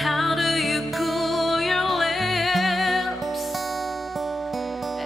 How do you cool your lips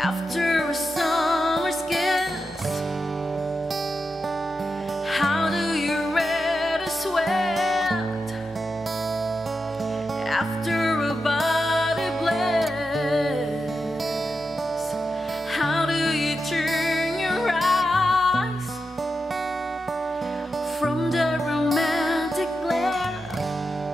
after a summer's kiss? How do you red a sweat after a bite?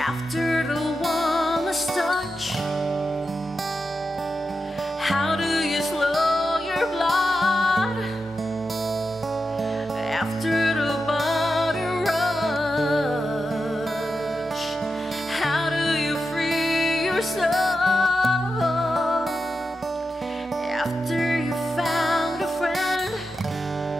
after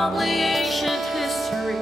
probably ancient history.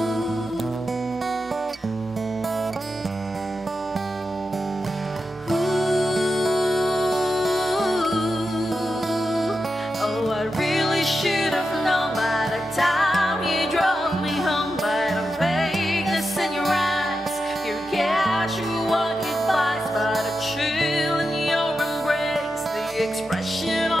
expression